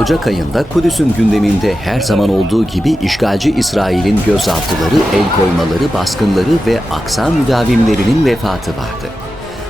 Ocak ayında Kudüs'ün gündeminde her zaman olduğu gibi işgalci İsrail'in gözaltıları, el koymaları, baskınları ve aksa müdavimlerinin vefatı vardı.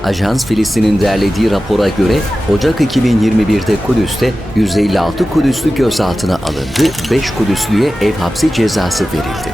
Ajans Filistin'in derlediği rapora göre Ocak 2021'de Kudüs'te 156 Kudüslü gözaltına alındı, 5 Kudüslüye ev hapsi cezası verildi.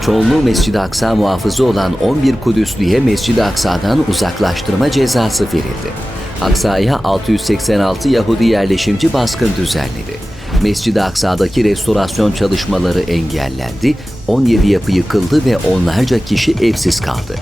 Çoğunluğu Mescid-i Aksa muhafızı olan 11 Kudüslüye Mescid-i Aksa'dan uzaklaştırma cezası verildi. Aksa'ya 686 Yahudi yerleşimci baskın düzenledi. Mescid-i Aksa'daki restorasyon çalışmaları engellendi, 17 yapı yıkıldı ve onlarca kişi evsiz kaldı.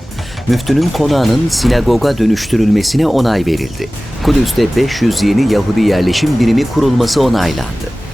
Müftünün konağının sinagoga dönüştürülmesine onay verildi. Kudüs'te 500 yeni Yahudi yerleşim birimi kurulması onaylandı.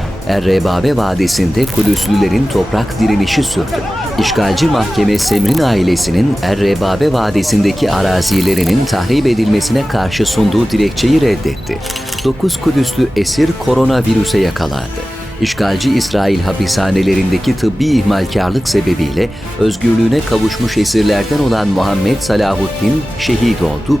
Errebabe Vadisi'nde Kudüslülerin toprak direnişi sürdü. İşgalci mahkeme Semrin ailesinin Errebabe Vadisi'ndeki arazilerinin tahrip edilmesine karşı sunduğu dilekçeyi reddetti. 9 Kudüslü esir koronavirüse yakalandı. İşgalci İsrail hapishanelerindeki tıbbi ihmalkarlık sebebiyle özgürlüğüne kavuşmuş esirlerden olan Muhammed Salahuddin şehit oldu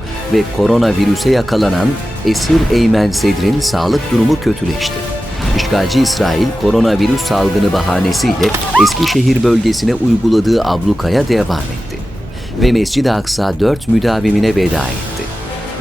ve koronavirüse yakalanan esir Eymen Sedr'in sağlık durumu kötüleşti. İşgalci İsrail koronavirüs salgını bahanesiyle Eskişehir bölgesine uyguladığı ablukaya devam etti. Ve Mescid-i Aksa dört müdavimine veda etti.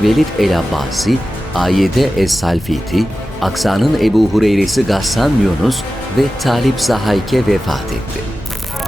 Velid el-Abbasi, Ayede Es-Salfiti, Aksa'nın Ebu Hureyre'si Gassan Yunus ve Talip Zahayke vefat etti.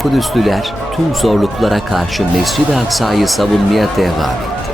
Kudüslüler tüm zorluklara karşı Mescid-i Aksa'yı savunmaya devam etti.